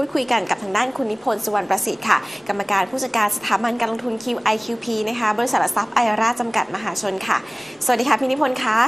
พูดคุยกันกับทางด้านคุณนิพนธ์สุวรรณประสิทธิ์ค่ะ กรรมการผู้จัดการสถาบันการลงทุน QIQP นะคะ บริษัทหลักทรัพย์ไอราจำกัดมหาชนค่ะ สวัสดีค่ะพี่นิพนธ์คะ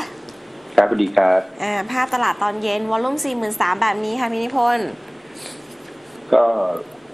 ครับสวัสดีครับอ่าภาพตลาดตอนเย็นวอลลุ่ม 43,000 แบบนี้ค่ะพี่นิพนธ์ก็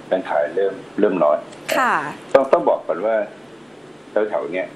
แรงขายเริ่มเริ่มน้อยค่ะ ต้องต้องบอกก่อนว่าแถวๆเนี้ย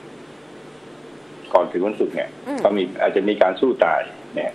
ก่อนถึงวันศุกร์เนี่ยอืมก็มีอาจจะมีการสู้ตายเนี่ย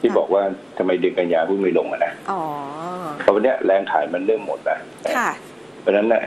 ที่ค่ะบอกว่าทำไมเดือนกันยาหุ้นไม่ลงอะนะอ๋อเพราะวันเนี้ยแรงขายมันเริ่มหมดแล้วค่ะเพราะฉะนั้นนะ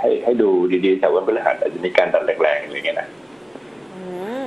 ให้ให้ดูดีๆแต่วันพฤหัสอาจจะมีการดันแรงๆอะไรเงี้ยนะอืม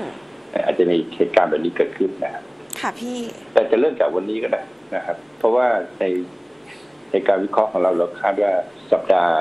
อาจจะมีเหตุการณ์แบบนี้เกิดขึ้นนะครับค่ะพี่แต่จะเริ่มจากวันนี้ก็ได้นะครับ เพราะว่าในในการวิเคราะห์ของเราเราคาดว่าสัปดาห์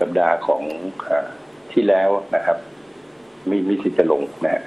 สัปดาห์ของอาที่แล้วนะครับ มีมีสิทธิ์จะลงนะฮะ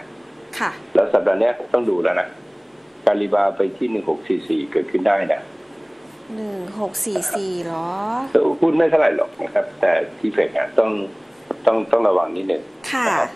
ค่ะ แล้วสัปดาห์เนี้ยต้องดูแล้วนะ การ rebound ไปที่หนึ่งหกสี่สี่เกิดขึ้นได้นะ1644เหรอแต่พูดไม่เท่าไหร่หรอกนะครับ แต่ TFEX เนี่ยต้องต้องต้องระวังนิดหนึ่งค่ะนะครับ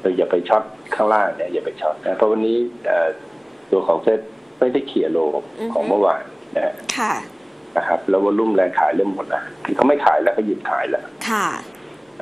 เราอย่าไป short ข้างล่างเนี่ยอย่าไป short นะเพราะวันนี้เอ่อตัวของเซตไม่ได้เขี่ย low ของเมื่อวานนะฮะค่ะนะครับ แล้ว volume แรงขายเริ่มหมดนะคือเขาไม่ขายแล้วเขาหยุดขายแล้วค่ะ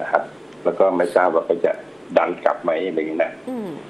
นะครับ แล้วก็ไม่ทราบว่าเขาจะดันกลับไหมอะไรอย่างนี้นะอืมอ่า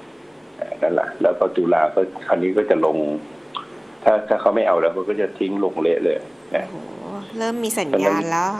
นั่นแหละแล้วก็ตุลาก็คราวนี้ก็จะลง ถ้าถ้าเขาไม่เอาแล้วเขาก็จะทิ้งลงเละเลยนะโหเริ่มมีสัญญาณแล้ว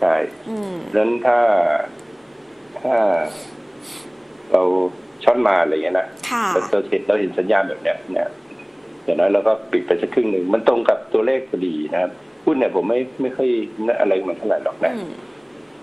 ใช่อืมดังนั้นถ้าถ้าเราช็อตมาอะไรอย่างเงี้ยนะค่ะเราเราเห็นเราเห็นสัญญาณแบบเนี้ยเนี่ยอย่างน้อยเราก็ปิดไปสักครึ่งหนึ่งมันตรงกับตัวเลขพอดีนะครับหุ้นเนี่ยผมไม่ไม่ค่อยน่าอะไรมันเท่าไหร่หรอกนะอื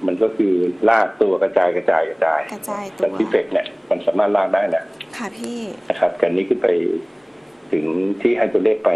มมันก็คือลากตัวกระจายกระจายกระจายกระจายตัวแต่ TFEX เนี่ยมันสามารถลากได้นะค่ะพี่นะครับกันนี้ขึ้นไปถึงที่ให้ตัวเลขไป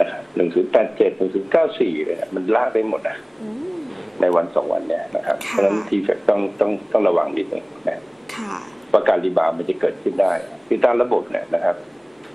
นะครับหนึ่งศูนย์แปดเจ็ดหนึ่งศูนย์เก้าสี่เลยนะมันลากได้หมดนะอืมในวันสองวันเนี่ยนะครับค่ะเพราะฉะนั้น TFEX ต้องต้องต้องระวังนิดหนึ่งนะค่ะว่าการ rebound มันจะเกิดขึ้นได้คือตามระบบเนี่ยนะครับ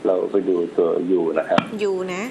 เราไปดูตัว U นะครับ U นะ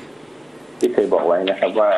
ที่เคยบอกไว้นะครับว่า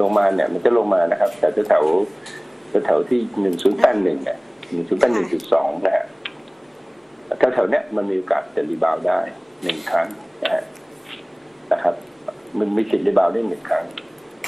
ลงมาเนี่ย มันจะลงมานะครับแต่แถว แถวที่หนึ่งศูนย์แปดหนึ่งเนี่ยหนึ่งศูนย์แปดหนึ่งจุดสองนะฮะแถวๆเนี้ยมันมีโอกาสจะ rebound ได้หนึ่งครั้งนะฮะนะครับ มันมีสิทธิ์ rebound ได้หนึ่งครั้ง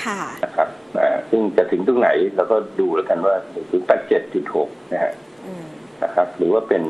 ค่ะนะครับอ่าซึ่งจะถึงตรงไหนเราก็ดูแล้วกันว่าหนึ่งศูนย์แปดเจ็ดจุดหกนะฮะอืมนะครับ หรือว่าเป็น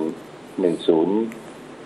หนึ่งศูนย์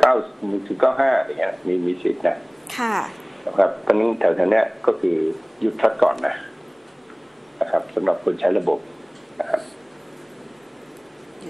เก้าหนึ่งศูนย์เก้าห้าอะไรเงี้ยมีมีสิทธิ์นะค่ะนะครับตอนนี้แถวๆเนี้ยก็คือหยุดพักก่อนนะนะครับสำหรับคนใช้ระบบ นะครับ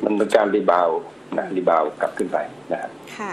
มันเป็นการ rebound นะ rebound กลับขึ้นไปนะครับค่ะ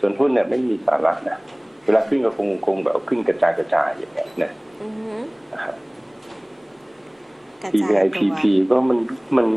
ส่วนหุ้นเนี่ยไม่มีสาระนะเวลาขึ้นก็คงคงแบบขึ้นกระจายกระจายอย่างเงี้ยนะอือหือนะครับกระ t จาย v i ตัว p p ก็มันมัน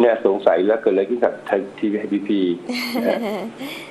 เนี่ยสงสัยแล้วเกิดอะไรขึ้นกับ t v i p p นะ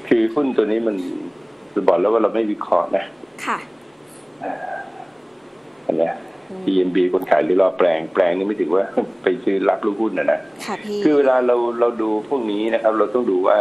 คือหุ้นตัวนี้มันบอกแล้วว่าเราไม่วิเคราะห์นะ ค่ะอันเนี้ยอืม EMB คนขายหรือรอแปลงแปลงนี่ไม่ถึงว่าไปซื้อรับลูกหุ้นนะนะค่ะพี่คือเวลาเราเราดูพวกนี้นะครับ เราต้องดูว่า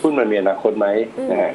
หุ้นมันมีอนาคตไหมอืมนะฮะ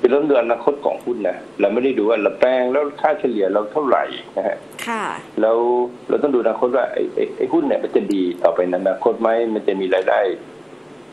คือเราต้องดูอนาคตของหุ้นนะเราไม่ได้ดูว่าเราแปลงแล้วค่าเฉลี่ยเราเท่าไหร่นะฮะค่ะแล้วเราต้องดูอนาคตว่าไอ้ไอ้ไอ้หุ้นเนี่ยมันจะดีต่อไปในอนาคตไหมมันจะมีรายได้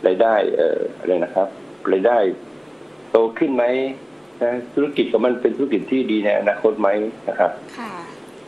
รายได้ เอ่ออะไรนะครับรายได้ โตขึ้นไหมนะธุรกิจของมันเป็นธุรกิจที่ดีในอนาคตไหมนะครับค่ะ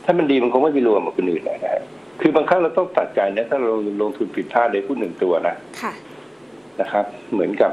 ถ้ามันดีมันคงไม่ไปรวมกับคนอื่นนะฮะคือบางครั้งเราต้องตัดใจนะถ้าเราลงทุนผิดพลาดในหุ้นหนึ่งตัวนะค่ะนะครับ เหมือนกับ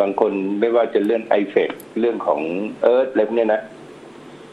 บางคนไม่ว่าจะเรื่องไอเฟกเรื่องของเอิร์ธอะไรพวกเนี้ยนะ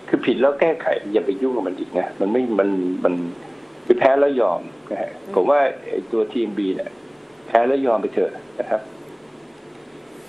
คือผิดแล้วแก้ไขอย่าไปยุ่งกับมันอีกนะมันไม่มันมันคือแพ้แล้วยอมนะฮะอืมผมว่าไอ้ตัวทีมบีเนี่ยแพ้แล้วยอมไปเถอะนะครับ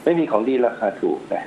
ไม่มีของดีราคาถูกนะ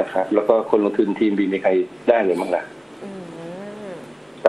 นะครับ แล้วก็คนลงทุนทีมบีมีใครได้เลยมั้งล่ะอืม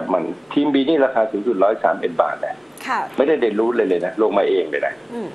กับมันทีมบีนี่ราคาสูงสุดร้อยสามเอ็ดบาทนะค่ะไม่ได้เดนรู้เลยเลยนะลงมาเองเลยนะอืม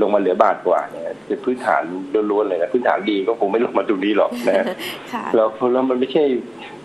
ลงมาเหลือบาทกว่าเนี่ยเป็นพื้นฐานล้วนๆเลยนะพื้นฐานดีก็คงไม่ลงมาตรงนี้หรอกนะค่ะแล้วแล้วมันไม่ใช่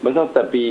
มันต้องแต่ปี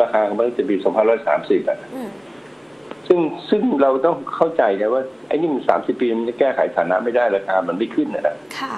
ราคามันตั้งแต่ปีสองพันร้อยสามสิบอะอืมซึ่งซึ่งเราต้องเข้าใจนะว่าไอ้นี่มันสามสิบปีมันจะแก้ไขฐานะไม่ได้ราคามันไม่ขึ้นนะนะค่ะ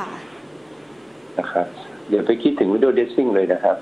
นะครับอย่าไปคิดถึงวิดีโอเดซซิ่งเลยนะครับ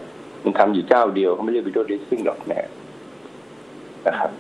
มันทำอยู่เจ้าเดียวเขาไม่เรียกวิดีโอเดซซิ่งหรอกนะ นะครับ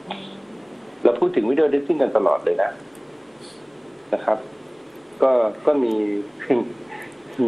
เราพูดถึงวิดีโอเดซซิ่งกันตลอดเลยนะนะครับ ก็ก็มี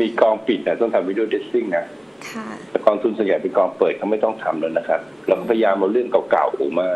มีกองปิดนะต้องทำวิดีโอเดซซิ่งนะค่ะแต่กองทุนส่วนใหญ่เป็นกองเปิดเขาไม่ต้องทำแล้วนะครับ เราก็พยายามเอาเรื่องเก่าๆมา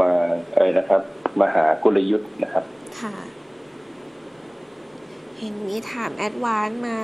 มาอะไรนะครับ มาหากลยุทธ์นะครับค่ะเห็นมีถามแอดวานมา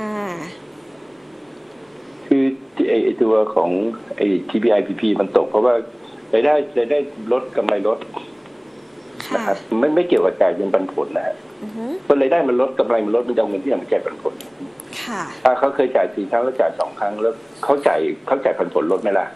คือไอ้ไอ้ตัวของไอ้ TPIPP มันตกเพราะว่า รายได้รายได้ลดกำไรลดค่ะนะครับไม่ไม่เกี่ยวกับจ่ายเงินปันผลนะฮะอือฮึเพราะรายได้มันลดกำไรมันลดมันจะเอาเงินที่ไหนมาจ่ายปันผล ค่ะ ถ้าเขาเคยจ่ายสี่ครั้งแล้วจ่ายสองครั้งแล้วเขาจ่ายเขาจ่ายปันผลลดไหมล่ะ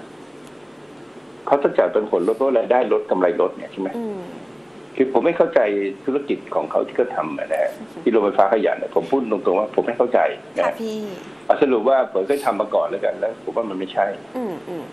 เขาต้องจ่ายปันผลลดเพราะรายได้ลดกำไรลดเนี่ยใช่ไหมอืม คือผมไม่เข้าใจธุรกิจของเขาที่เขาทำนะฮะที่โรงไฟฟ้าขยะเนี่ยผมพูดตรงๆว่าผมไม่เข้าใจนะค่ะฮะพี่ เอาสรุปว่าผมเคยทำมาก่อนแล้วกันแล้วผมว่ามันไม่ใช่ อืมอืม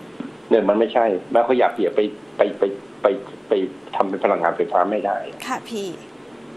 เนี่ยมันไม่ใช่แม้เขาอยากเปลี่ยนไปไปไปไปไปทำเป็นพลังงานไฟฟ้าไม่ได้ ค่ะพี่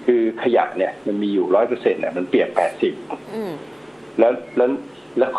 คือขยะเนี่ย มันมีอยู่ร้อยเปอร์เซ็นต์เนี่ยมันเปลี่ยนแปดสิบอืมแล้วแล้วแล้ว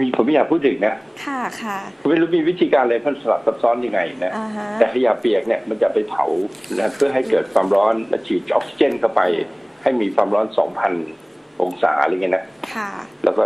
มีผมไม่อยากพูดถึงนะ ค่ะค่ะผมไม่รู้มีวิธีการอะไรเพิ่มสลับซับซ้อนยังไงนะอ่าฮะแต่ขยะเปียกเนี่ยมันจะไปเผานะเพื่อให้เกิดความร้อนและฉีดออกซิเจนเข้าไป ให้มีความร้อน2,000องศาอะไรเงี้ยนะ ค่ะ แล้วก็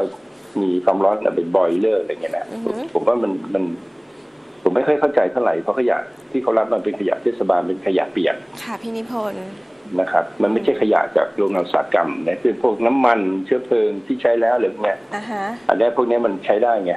มีความร้อนเป็นบอยเลอร์อะไรเงี้ยนะอือฮึผมว่ามันมัน ผมไม่ค่อยเข้าใจเท่าไหร่เพราะขยะที่เขารับมันเป็นขยะเทศบาลเป็นขยะเปียกค่ะพี่นิพนธ์นะครับ มันไม่ใช่ขยะจากโรงงานอุตสาหกรรมนะเป็นพวกน้ำมันเชื้อเพลิงที่ใช้แล้วหรือไงอ่าฮะอันนี้พวกนี้มันใช้ได้ไง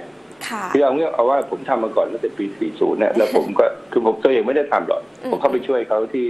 ค่ะคือเอาเงี้ยเอาว่าผมทำมาก่อนตั้งแต่ปี 40 เนี่ย แล้วผมก็คือผมตัวเองไม่ได้ทำหรอกอืมผมเข้าไปช่วยเขาที่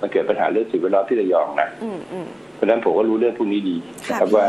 มันเกิดปัญหาเรื่องสิ่งแวดล้อมที่ระยองนะอืมอืมเพราะฉะนั้นผมก็รู้เรื่องพวกนี้ดีค่ะนะครับพี่ว่า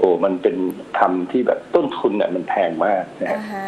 โอ้มันเป็นทำที่แบบต้นทุนเนี่ยมันแพงมากนะฮะอ่าฮะ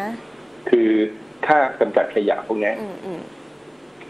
คือค่ากำจัดขยะพวกนี้อืมอืม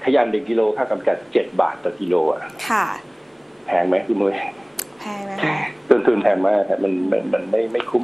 ขยะหนึ่งกิโลค่ากำจัดเจ็ดบาทต่อกิโลอะค่ะแพงไหมคุณมุ้ยแพงนะคะต้นทุนแพงมากครับมันมันมันไม่ไม่คุ้ม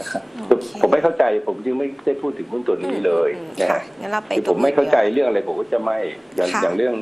นะครับโอเคผมไม่เข้าใจ ผมจึงไม่ได้พูดถึงหุ้นตัวนี้เลยอืมนะค่ะฮะงั้นเราไปคือตัผวมไม่เข้าใจดียวเรื่องอะไรผมก็จะไม่อย่างค่ะอย่างเรื่อง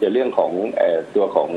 อย่างเรื่องของเอ่อตัวของ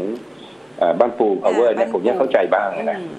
เอ่อบ้านปูพาวเวอร์เนี่ยบ้านปูผมยังเข้าใจบ้างนะอืม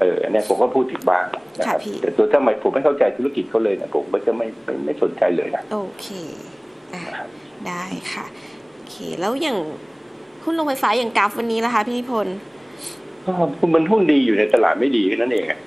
เอออันเนี้ยผมก็พูดถึงบ้างนะครับค่ะพี่แต่ตัวถ้าไม่ผมไม่เข้าใจธุรกิจเขาเลยนะผมก็จะไม่ไม่ไม่สนใจเลยนะโอเคอะนะครับได้ค่ะโอเค แล้วอย่างหุ้นโรงไฟฟ้าอย่างกราฟวันนี้ล่ะคะพี่นิพนธ์ก็มันหุ้นดีอยู่ในตลาดไม่ดีแค่นั้นเองอะ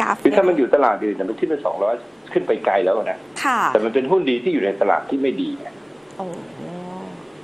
กราฟคือถ้ามันอยู่ตลาดอื่นเนี่ยมันขึ้นไปสองร้อยขึ้นไปไกลแล้วนะค่ะ แต่มันเป็นหุ้นดีที่อยู่ในตลาดที่ไม่ดีไงโอ้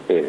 เออ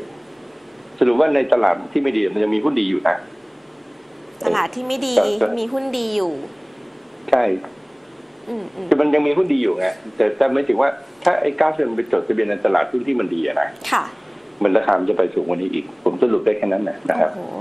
สรุปว่าในตลาดที่ไม่ดีมันยังมีหุ้นดีอยู่นะ ตลาดที่ไม่ดีแต่แต่มีหุ้นดีอยู่ ใช่อืมอืมคือมันยังมีหุ้นดีอยู่ไงแต่แต่ไม่ถึงว่าถ้าไอ้ก้าวมันไปจดทะเบียนในตลาดหุ้นที่มันดีอะนะค่ะ มันราคามันจะไปสูงกว่านี้อีก ผมสรุปได้แค่นั้นนะนะครับโอ้โห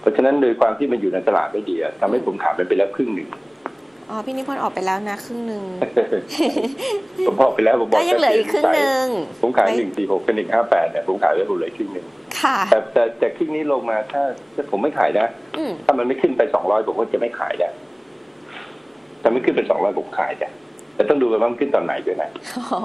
เพราะฉะนั้นโดยความที่มันอยู่ในตลาดไม่ดีอะทำให้ผมขาดไปไปแล้วครึ่งหนึ่งอ๋อพี่นิพนธ์ออกไปแล้วนะครึ่งหนึ่งผมบอกไปแล้วผมบอกก็ยังเหลืออีกครึ่งหนึ่งผมขายไม่หนึ่งสี่หกกับหนึ่งห้าแปดเนี่ยผมขายไว้ผมเหลยครึ่งหนึ่ง ค่ะ แต่แต่แต่ครึ่งนี้ลงมาถ้าถ้าผมไม่ขายนะ อืมถ้ามันไม่ขึ้นไปสองร้อยผมก็จะไม่ขายได้ถ้าไม่ขึ้นไปสองร้อยผมขายได้แต่ต้องดูกันว่ามันขึ้นตอนไหนด้วยนะอ๋อ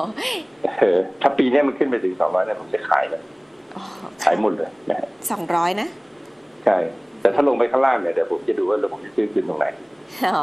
เออถ้าปีนี้มันขึ้นไปถึงสองร้อยเนี่ยผมจะขายเลยอ๋อขายหมดเลยนะฮะสองร้อยนะใช่ แต่ถ้าลงไปข้างล่างเนี่ยเดี๋ยวผมจะดูว่าเราผมจะซื้อคืนตรงไหน อ๋อ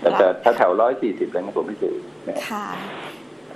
แต่แต่ถ้าแถวร้อยสี่สิบแล้วเนี่ยผมไม่ซื้อนะฮะค่ะ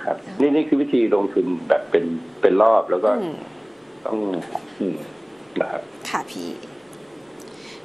ครับ นี่นี่คือวิธีลงทุนแบบเป็นเป็นรอบแล้วก็ อืม ต้องอืมนะครับค่ะพี่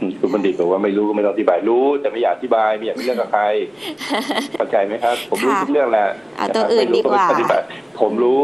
อืมคุณบัณฑิตบอกว่าไม่รู้ก็ไม่ต้องอธิบายรู้ แต่ไม่อยากอธิบายไม่อยากมีเรื่องกับใครเข้าใจไหมครับ ผมรู้ค่ะทุกเรื่องแหละเอาตัวอื่นดีกว่าไม่รู้ไม่อธิบายผมรู้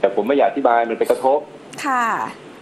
แต่ผมไม่อยากอธิบายมันไปกระทบ ค่ะ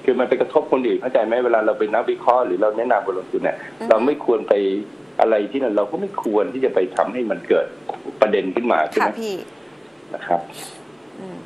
คือมันไปกระทบคนอื่นเข้าใจไหมเวลาเราเป็นนักวิเคราะห์หรือเราแนะนำบนลงทุนเนี่ยอืมเราไม่ควรไปอะไรที่นั่นเราก็ไม่ควรที่จะไปทำให้มันเกิดประเด็นขึ้นมาใช่ค่ะไหมพี่นะครับ อืม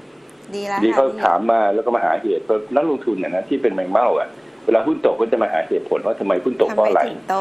ดีแล้วดีค่ะเขาพี่ถามมาแล้วก็มาหาเหตุเพราะนักลงทุนเนี่ยนะที่เป็นแมงเม่าอะเวลาหุ้นตกก็จะมาหาเหตุผลว่าทำไมหุ้นตกเพราะอะไรทำมถึงโต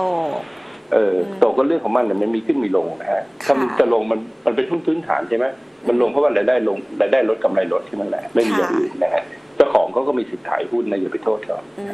เอออืมตกก็เรื่องของมันเนี่ยมันมีขึ้นมีลงนะฮะค่ะถ้ามันจะลงมันมันเป็นทุนพื้นฐานใช่ไหมมันลงเพราะว่ารายได้ลงรายได้ลดกำไรลดแค่นั้นแหละไม่มีอย่างอื่นนะฮะเจ้าของเขาก็มีสิทธิ์ขายหุ้นนะอย่าไปโทษเขาอื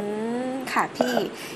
มค่ะพี่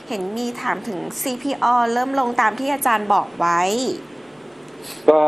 เห็นมีถามถึง CPO เริ่มลงตามที่อาจารย์บอกไว้ ก็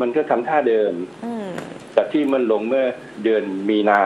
มันก็ทำท่าเดิมอืม จากที่มันลงเมื่อเดือนมีนา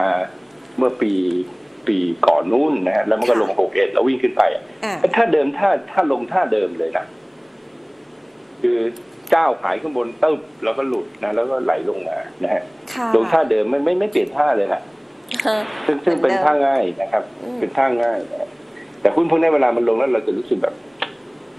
เมื่อปีปีก่อนนู้นนะฮะแล้วมันก็ลงหกเอ็ดแล้ววิ่งขึ้นไปอะอ่าถ้าเดิมถ้าถ้าลงท่าเดิมเลยนะคือเจ้าขายข้างบนตึ๊บแล้วก็หลุดนะแล้วก็ไหลลงมานะฮะค่ะลงท่าเดิมไม่ไม่ไม่เปลี่ยนท่าเลยนะเออซึ่งซึ่งเป็นเหมือนเดิมท่าง่ายนะครับอืมเป็นท่าง่ายนะแต่หุ้นพวกนี้เวลามันลงแล้วเราจะรู้สึกแบบ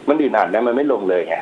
มันอื่นอ่านนะมันไม่ลงเลยไง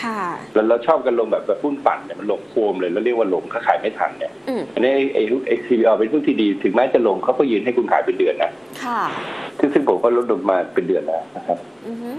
ค่ะแล้วเราชอบกันลงแบบแบบหุ้นปั่นเนี่ยมันลงโคมเลยแล้วเรียกว่าลงเขาขายไม่ทันเนี่ยอืมอันนี้ไอ้ไอ้ CBL เป็นหุ้นที่ดีถึงแม้จะลงเขาก็ยืนให้คุณขายเป็นเดือนนะค่ะซึ่งซึ่งผมก็ลดลงมาเป็นเดือนแล้วนะครับอือฮึ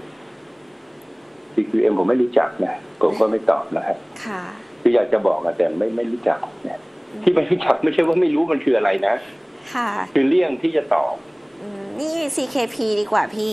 CQM ผมไม่รู้จักนะผมก็ไม่ตอบนะครับค่ะคืออยากจะบอกอะแต่ไม่ไม่รู้จักนะที่ไม่รู้จักไม่ใช่ว่าไม่รู้มันคืออะไรนะค่ะ คือเลี่ยงที่จะตอบอืมนี่ CKP ดีกว่าพี่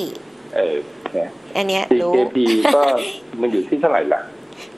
เออ นะอันเนี้ยรู้ CKP ก็มันอยู่ที่เท่าไหร่ล่ะ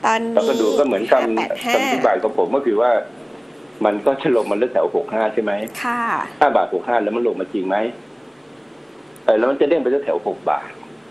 ตอนแล้วนี้ก็ดูก็เหมือนคำแปดห้าคำอธิบายของผมก็คือว่า มันก็จะลงมาเลือแถวหกห้าใช่ไหมค่ะห้าบาทหกห้าแล้วมันลงมาจริงไหมเออแล้วมันจะเด้งไปแถวหกบาท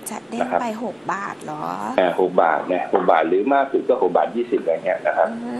จะเด้งนะครับไปหกบาทเหรออ่าหกบาทเนี่ยหกบาทหรือมากสุดก็หกบาทยี่สิบอะไรเงี้ยนะครับอือฮึ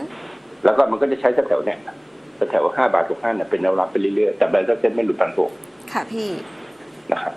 แล้วก็มันก็จะใช้แถวๆเนี่ยแถวห้าบาทหกห้าเนี่ยเป็นแนวรับไปเรื่อยๆแต่แบรนด์เซ็นไม่หลุดพันหกค่ะพี่นะครับ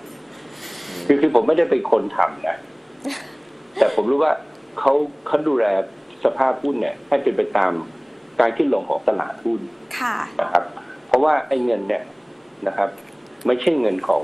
คือคือผมไม่ได้เป็นคนทำนะแต่ผมรู้ว่าเขาเขาดูแลสภาพหุ้นเนี่ย ให้เป็นไปตามการขึ้นลงของตลาดหุ้นค่ะนะครับ เพราะว่าไอ้เงินเนี่ยนะครับ ไม่ใช่เงินของ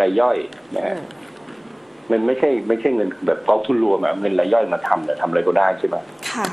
รายย่อยนะอืฮะมมันไม่ใช่ไม่ใช่เงินแบบกองทุนรวมอะเงินรายย่อยมาทำเนี่ยทำอะไรก็ได้ใช่ไหมค่ะ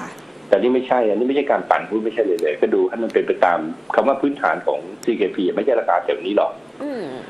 แต่นี่ไม่ใช่ อันนี้ไม่ใช่การปั่นหุ้นไม่ใช่เลยเลย ก็ดูให้มันเป็นไปตามคำว่าพื้นฐานของ CKP ไม่ใช่ราคาแบบนี้หรอกอืม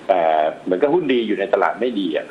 แต่เหมือนกับหุ้นดีอยู่ในตลาดไม่ดีอะ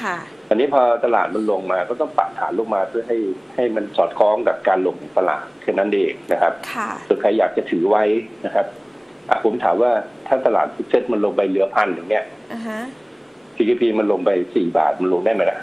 ค่ะอันนี้พอตลาดมันลงมาก็ต้องปรับฐานลงมาเพื่อให้ให้มันสอดคล้องกับการลงของตลาดแค่นั้นเองนะครับค่ะส่วนใครอยากจะถือไว้นะครับอะผมถามว่าถ้าตลาดเซ็ตมันลงไปเหลือพันอย่างเงี้ยอ่าฮะ CKP มันลงไปสี่บาทมันลงได้ไหมล่ะ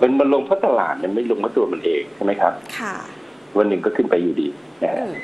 มันมันลงเพราะตลาดมันไม่ลงเพราะตัวมันเองใช่ไหมครับ ค่ะ วันหนึ่งก็ขึ้นไปอยู่ดีนะฮะ อืม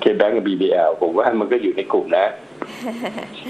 เคแบงกับ BBL ผมว่ามันก็อยู่ในกลุ่มนะ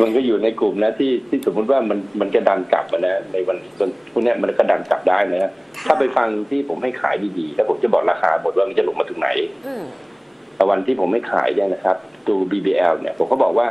มันก็อยู่ในกลุ่มนะที่ที่สมมติว่ามันมันจะดันกลับมานะในวันวันพวกเนี้ยมันก็ดันกลับได้นะถ้าไปฟังที่ผมให้ขายดีๆแล้วผมจะบอกราคาหมดว่ามันจะลงมาถึงไหนอืมแต่วันที่ผมไม่ขายเนี่ยนะครับตัว BBL เนี่ย ผมก็บอกว่า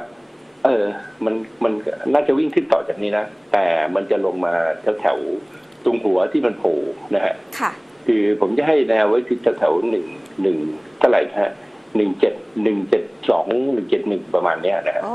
เออ มันมันน่าจะวิ่งขึ้นต่อจากนี้นะแต่มันจะลงมาแถวแถวๆตรงหัวที่มันโผล่นะฮะค่ะคือผมจะให้แนวไว้ที่แถวๆหนึ่งหนึ่งเท่าไหร่นะฮะ หนึ่งเจ็ดหนึ่งเจ็ดสองหนึ่งเจ็ดหนึ่งประมาณเนี้ยนะฮะโอ้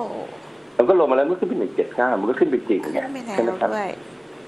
มันก็ลงมาแล้วมันก็ขึ้นเป็นหนึ่งเจ็ดเก้ามันก็ขึ้นไปจริงไงขึ้นไปแล้ใช่ไหมวครับด้วย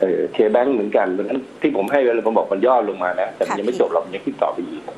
เออ KBANK เหมือนกันเพราะฉะนั้นที่ผมให้ไว้เลยผมบอกมันย่อลงมานะแต่มันยังไม่ค่ะจบหรอกมันยังขึ้นต่อไปอีกาฮะ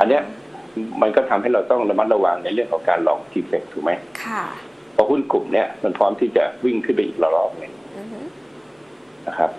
อันเนี้ยมันก็ทำให้เราต้องระมัดระวังในเรื่องของการ long TFEX ถูกไหมค่ะเพราะหุ้นกลุ่มเนี้ยมันพร้อมที่จะวิ่งขึ้นไปอีกระลอกหนึ่งอือฮึนะครับ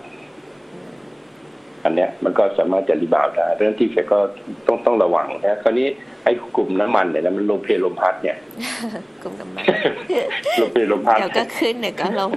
อันเนี้ยมันก็สามารถจะ rebound ได้เพราะฉะนั้น TFEX ก็ต้องต้องระวังนะคราวนี้ไอ้กลุ่มน้ำมันเนี่ยนะมันลมเพลลมพัดเนี่ยกลุ่มน้ำมันลมเพลลมพัดเดี๋ยวก็ขึ้นเดี๋ยวก็ลง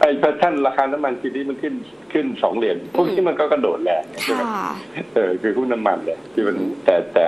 ไอ้พอท่านราคาน้ำมันทีนี้มันขึ้นขึ้นสองเหรียญพวกนี้มันก็กระโดดแรงใช่ไหมค่ะเออคือหุ้นน้ำมันเลยที่มันแต่แต่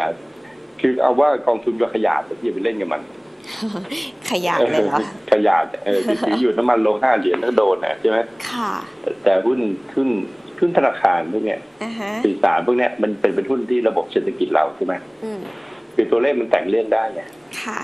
คือเอาว่ากองทุนก็ขยาดแต่ที่อย่าไปเล่นกับมันขยะเลยเหรอขยาดเออถืออยู่น้ำมันลงห้าเหรียญแล้วก็โดนนะใช่ไหมค่ะ แต่หุ้นหุ้น หุ้นธนาคารพวกเนี้ยอ่าฮะสื่อสารพวกเนี้ยมันเป็นเป็นหุ้นที่ระบบเศรษฐกิจเราใช่ไหมอืมคือตัวเลขมันแต่งเรื่องได้ไงค่ะ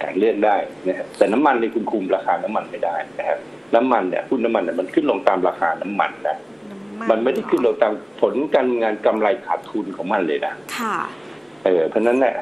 แต่งเรื่องได้นะครับแต่น้ำมันในยคุณคุมราคาน้ำมันไม่ได้นะครับ น้ำมันเนี่ยหุ้นน้ำมันเนี่ยมันขึ้นลงตามราคาน้ำมันนะน้ำมันไม่ได้ขึ้นลงตามผลการงานกำไรขาดทุนของมันเลยนะค่ะ เออเพราะฉะนั้นเนี่ย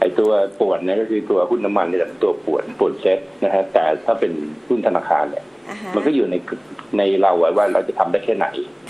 ไอตัวปวดเนี่ยก็คือตัวหุ้นน้ำมันเนี่ยเป็นตัวปวดปวดเซ็ตนะฮะแต่ถ้าเป็นหุ้นธนาคารเนี่ยอ่าฮะมันก็อยู่ใน ในเราอะว่าเราจะทำได้แค่ไหน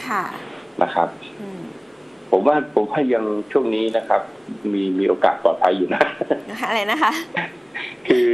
ค่ะนะครับอืมผมว่าผมว่ายังช่วงนี้นะครับ มีมีโอกาสปลอดภัยอยู่นะอะไรนะคะ คือ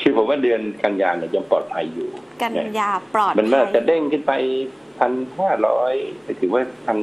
คือผมว่าเดือนกันยายนเนี่ยยังปลอดภัยอยู่ กันยาปลอดมันน่าภัยจะเด้งขึ้นไปพันห้าร้อยไปถึงว่าพัน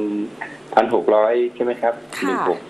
พันหกร้อยใช่ไหมครับหนึ่งหก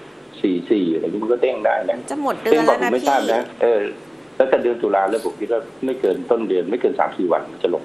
สี่สี่อะไรนี้มันก็เด้งได้นะจะหมดเดืซึ่องนบอแล้กวผมนะไม่พี่ทราบนะเออแล้วแต่เดือนตุลาแล้วผมคิดว่าไม่เกินต้นเดือนไม่เกินสามสี่วันมันจะลง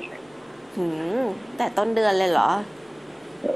หืมแต่ต้นเดือนเลยเหรอ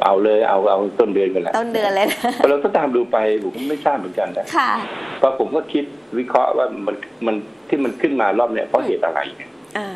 เอาเลยเอาเอาต้นเดือนกันแหละต้นเดือนเลยนะพอเราก็ตามดูไปผมก็ไม่ทราบเหมือนกันนะค่ะเพราะผมก็คิดวิเคราะห์ว่ามันมันที่มันขึ้นมารอบเนี้ยเพราะเหตุอะไรเนี่ยอ่า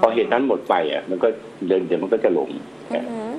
พอเหตุนั้นหมดไปอะ มันก็เดินเดี๋ยวมันก็จะลงอือหือ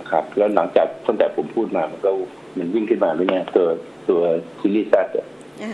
นะครับ แล้วหลังจากตั้งแต่ผมพูดมามันก็มันวิ่งขึ้นมาไม่แน่ตัวตัว series Z อะอ่า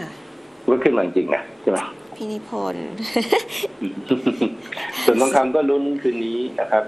มันก็ขึ้นมาจริงๆนะใช่ไหม พี่นิพนธ์ส่วนทองคำก็ลุ้นคืนนี้นะครับ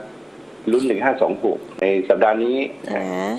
ลุ้นหนึ่งห้าสองหกในสัปดาห์นี้อ่า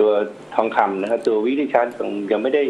ตัวทองคำนะครับ ตัววิลิชันยังไม่ได้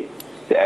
แต่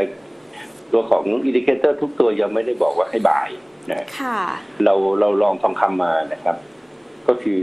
ตัวของ indicator ทุกตัวยังไม่ได้บอกว่าให้ buy นะค่ะเราเราลองทองคำมานะครับ ก็คือ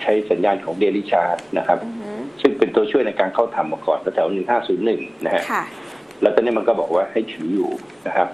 เทช้สัญญาณของเดลิชาร์นะครับอือฮึซึ่งเป็นตัวช่วยในการเข้าทำมาก่อนแถวหนึ่งห้าศูนย์หนึ่งนะฮะค่ะแล้วตอนนี้มันก็บอกว่าให้ถืออยู่นะครับ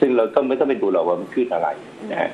ซึ่งเราต้องไม่ต้องไปดูหรอกว่ามันขึ้นอะไรนะฮะ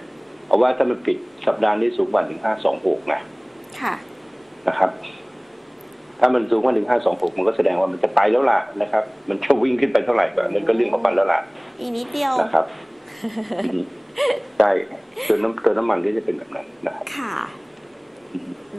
เอาว่าถ้ามันปิดสัปดาห์นี้สูงกว่าหนึ่งห้าสองหกนะค่ะนะครับ ถ้ามันสูงกว่าหนึ่งห้าสองหกมันก็แสดงว่ามันจะไปแล้วล่ะนะครับ มันจะวิ่งขึ้นไปเท่าไหร่ก็นั่นก็เรื่องของมันแล้วล่ะอีกนิดเดียวนะครับอืมใช่ตัวน้ำตัวน้ำมันก็จะเป็นแบบนั้นนะครับค่ะ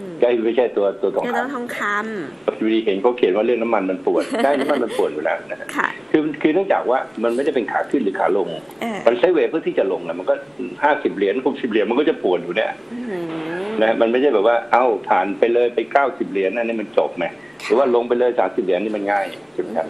อืมใช่ไม่ใช่ตัวตัวทองเงินคต้องทองคำอยู่ดีเห็นเขาเขียนว่าเรื่องน้ำมันมันปวดใช่น้ำมันมันปวดอยู่แล้วนะฮะำค่ะคือคือเนื่องจากว่ามันไม่ได้เป็นขาขึ้นหรือขาลงอ่ามันใช้เวทเพื่อที่จะลงนะมันก็ห้าสิบเหรียญหกสิบเหรียญมันก็จะปวดอยู่เนี่ยอื้อหือนะมันไม่ใช่แบบว่าเอ้าผ่านไปเลยไปเก้าสิบเหรียญอันนี้มันจบไหมหรือว่าลงไปเลยสามสิบเหรียญนี่มันง่ายใช่ไหมครับ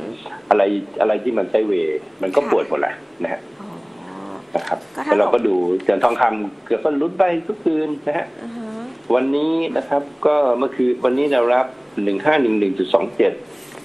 อะไรอะไรที่มันใช้เวทมันก็ปวดหมดแหละนะฮะอ๋อนะครับก็เท่าแล้วเรากับก็ดูเสียงทองคำเกือบก็ลุ้นไปทุกคืนนะฮะอือฮะ วันนี้นะครับก็เมื่อคืนวันนี้เรารับหนึ่งห้าหนึ่งหนึ่งจุดสองเจ็ด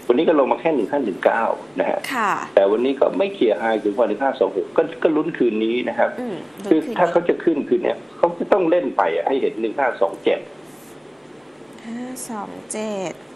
วันนี้ก็ลงมาแค่หนึ่งห้าหนึ่งเก้านะฮะค่ะแต่วันนี้ก็ไม่เคลียร์ไฮถึงวันหนึ่งห้าสองหกก็ก็ลุ้นคืนนี้นะครับอืมคือถ้าเขาจะขึ้นคืนเนี้ยเขาจะต้องเล่นไปอะให้เห็นหนึ่งห้าสองเจ็ดห้าสองเจ็ดอือฮึ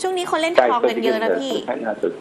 ช่วงนี้คนเล่นทองกันเยอะนะพี่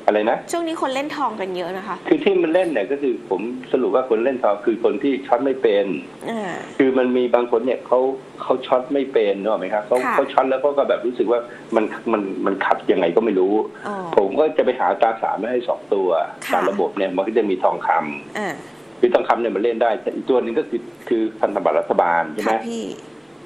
อะไรนะช่วงนี้คนเล่นทองกันเยอะนะคะ คือที่มันเล่นเนี่ยก็คือผมสรุปว่าคนเล่นทองคือคนที่ช็อตไม่เป็นอ่าคือมันมีบางคนเนี่ยเขาเขาช็อตไม่เป็นเนกอะไหมครับเขาค่ะเขาช็อตแล้วเขาก็แบบรู้สึกว่ามันมันมันขัดยังไงก็ไม่รู้อ๋อผมก็จะไปหาตราสารมาให้สองตัวค่ะตามระบบเนี่ยมันก็จะมีทองคำอ่าคือทองคำเนี่ยมันเล่นได้แต่อีกตัวหนึ่งก็คือคือพันธบัตรรัฐบาลใช่ไหมค่ะพี่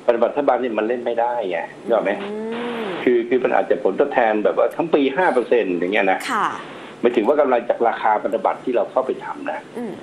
พันธบัตรรัฐบาลเนี่ยมันเล่นไม่ได้ไงนึกออกไหมอืม คือคือมันอาจจะผลตอบแทนแบบว่าทั้งปีห้าเปอร์เซ็นต์อย่างเงี้ยนะค่ะหมายถึงว่ากำไรจากราคาพันธบัตรที่เราเข้าไปทำนะอืม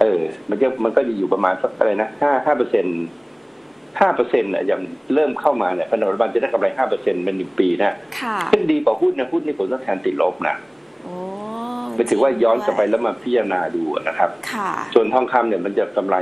เออ มันจะมันก็จะอยู่ประมาณสักอะไรนะห้าห้าเปอร์เซ็นห้าเปอร์เซ็นต์อะอย่างเริ่มเข้ามาเนี่ยพันธบัตรจะได้กำไรห้าเปอร์เซ็นต์เป็นหนึ่งปีนะค่ะซึ่งดีกว่าหุ้นนะหุ้นนี่ผลตอบแทนติดลบนะโอ้หมายถึงว่าย้อนกลับไปแล้วมาพิจารณาดูนะครับค่ะส่วนทองคำเนี่ยมันจะกำไร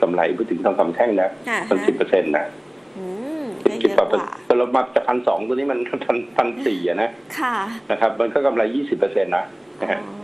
กำไรพูดถึงทองคำแท่งนะอ่ามันสิบฮะเปอร์เซ็นต์นะ กว่ากว่าแต่เรามาจากพันสองตัวนี้มันพันพันสี่อะนะค่ะ นะครับ มันก็กำไรยี่สิบเปอร์เซ็นต์นะนะฮะอ๋อ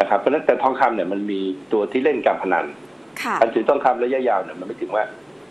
นะครับ เพราะฉะนั้นแต่ทองคำเนี่ยมันมีตัวที่เล่นการพนันค่ะการถือทองคำระยะยาวเนี่ยมันไม่ถึงว่า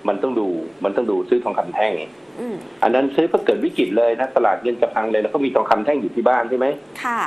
มันต้องดูมันต้องดูซื้อทองคำแท่งอืมอันนั้นซื้อเพื่อเกิดวิกฤตเลยนะตลาดเงินจะพังเลยแล้วก็มีทองคำแท่งอยู่ที่บ้านใช่ไหมค่ะ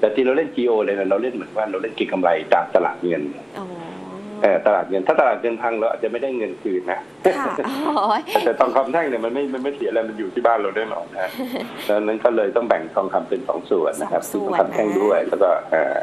แต่ที่เราเล่น GO เลยนะเราเล่นเหมือนว่าเราเล่นเกินกำไรจากตลาดเงินอ๋อเออ ตลาดเงินถ้าตลาดเงินพังเราอาจจะไม่ได้เงินคืนนะค่ะโอ้ยแต่ทองคำแท่งเนี่ยมันไม่มันไม่เสียอะไรมันอยู่ที่บ้านเราแน่นอนนะดังนั้นก็เลยต้องแบ่งทองคำเป็นสองส่วนนะครับสองส่วนทองคำแท่งด้วยแล้วก็เอ่อ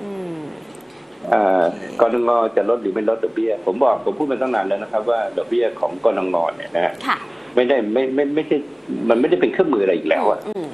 อืมเอ่อกรงงจะลดหรือไม่ลดดอกเบี้ย ผมบอกผมพูดมาตั้งนานแล้วนะครับ ว่าดอกเบี้ยของกรงงเนี่ยนะฮะค่ะไม่ได้ไม่ไม่ไม่ใช่มันไม่ได้เป็นเครื่องมืออะไรอีกแล้วอะอืม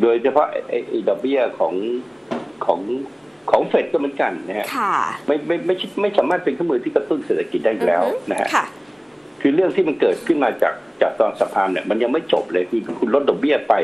โดยเฉพาะไอ้ไอ้ไอ้ดอกเบี้ยของของ ของเฟดก็เหมือนกันนะฮะค่ะไม่ไม่ไม่ใช่ไม่สามารถเป็นเครื่องมือที่กระตุ้นเศรษฐกิจได้อีกแล้วอือฮึนะฮะค่ะคือเรื่องที่มันเกิดขึ้นมาจากจากตอนสภาเนี่ยมันยังไม่จบเลยคือคุณลดดอกเบี้ยไป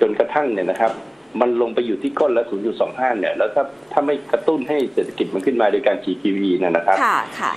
จนกระทั่งเนี่ยนะครับ มันลงไปอยู่ที่ก้นละ 0.25 เนี่ย แล้วถ้าถ้าไม่กระตุ้นให้เศรษฐกิจมันขึ้นมาโดยการ GQE เนยนะครับ ค่ะค่ะ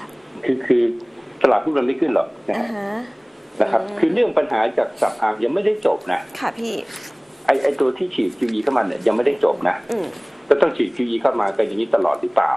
คือคือตลาดหุ้นมันไม่ขึ้นหรอกนะอ่าฮะฮะนะครับอืมคือเรื่องปัญหาจากสภายังไม่ได้จบนะ ค่ะพี่ ไอไอตัวที่ฉีด QE เข้ามาเนี่ยยังไม่ได้จบนะ อืมก็ต้องฉีด QE เข้ามากันอย่างนี้ตลอดหรือเปล่า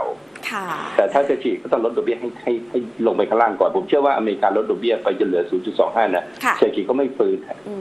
ค่ะแต่ถ้าจะฉีดก็ต้องลดดอกเบี้ยให้ให้ให้ลงไปข้างล่างก่อน ผมเชื่อว่าอเมริกาลดดอกเบี้ยไปจนเหลือ 0.25 นะค่ะเศรษฐกิจก็ไม่ฟื้นอื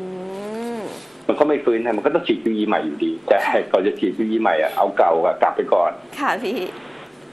มมันก็ไม่ฟื้นนะมันก็ต้องฉีด QE ใหม่อยู่ดี แต่ก่อนจะฉีด QE ใหม่อะเอาเก่าอะกลับไปก่อน ค่ะพี่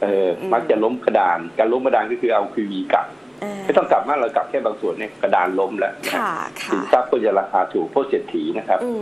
เอออมมักจะล้มกระดาน การล้มกระดานก็คือเอา QE กลับอ่าไม่ต้องกลับมากเรากลับแค่บางส่วนเนี่ยกระดานล้มแล้วนะค่ะสิค่ะนทรัพย์ก็จะราคาถูกเพราะเศรษฐีนะครับอื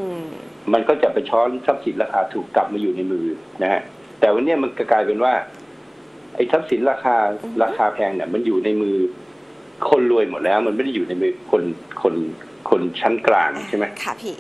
มมันก็จะไปช้อนทรัพย์สินราคาถูกกลับมาอยู่ในมือนะฮะแต่วันเนี้ยมันกลายเป็นว่า ไอ้ทรัพย์สินราคาราคาแพงเนี่ย มันอยู่ในมือคนรวยหมดแล้ว มันไม่ได้อยู่ในมือคนคนคนชั้นกลางใช่ไหมค่ะพี่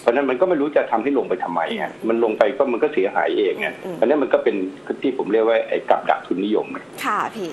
เพราะฉะนั้นมันก็ไม่รู้จะทำให้ลงไปทำไมอะมันลงไปก็มันก็เสียหายเองอะอืมเพราะฉะนั้นมันก็เป็นที่ผมเรียกว่าไอ้กับดักทุนนิยมค่ะพี่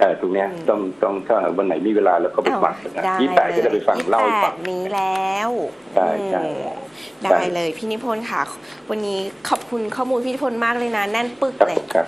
เออตรงเนี้ยอืมต้องต้องถ้าวันไหนมีเวลาแล้วก็ไปฟังนะได้ยี่แปดก็ได้ไปฟังเล่าให้ฟังยี่สิบแปดนี้แล้วใช่ใช่อืม ได้เลยพี่นิพนธ์ค่ะ วันนี้ขอบคุณข้อมูลพี่นิพนธ์มากเลยนะ แน่นปึกครับเลยครับ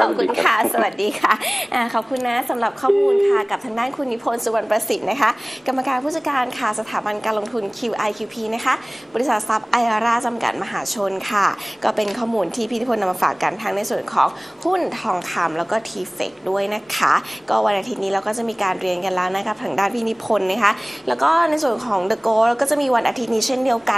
ขอบคุณค่ะครับสวัสดีค่ะอ่าขอบคุณนะสำหรับข้อมูลค่ะกับทางด้านคุณนิพนธ์สุวรรณประสิทธิ์นะคะ กรรมการผู้จัดการค่ะสถาบันการลงทุน QIQP นะคะ บริษัททรัพย์ไออาร่าจำกัดมหาชนค่ะ ก็เป็นข้อมูลที่พี่นิพนธ์นำมาฝากกันทั้งในส่วนของหุ้นทองคำแล้วก็ทีเฟกด้วยนะคะ ก็วันอาทิตย์นี้เราก็จะมีการเรียนกันแล้วนะคะทางด้านพี่นิพนธ์นะคะ แล้วก็ในส่วนของ The Go เราก็จะมีวันอาทิตย์นี้เช่นเดียวกั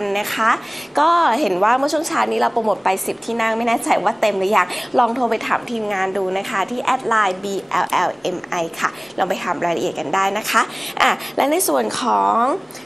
นนะคะ ก็เห็นว่าเมื่อช่วงเช้านี้เราโปรโมทไป 10 ที่นั่งไม่แน่ใจว่าเต็มหรือยัง ลองโทรไปถามทีมงานดูนะคะ ที่แอดไลน์ BLLMI ค่ะ ลองไปถามรายละเอียดกันได้นะคะอะและในส่วนของ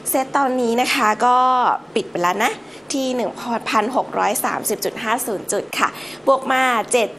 เซตตอนนี้นะคะก็ปิดไปแล้วนะที่ 1,630.50 จุดค่ะ บวกมา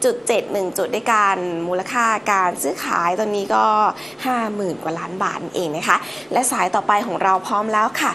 7.71 จุดด้วยกัน มูลค่าการซื้อขายตอนนี้ก็ 50,000 กว่าล้านบาทเองนะคะ และสายต่อไปของเราพร้อมแล้วค่ะ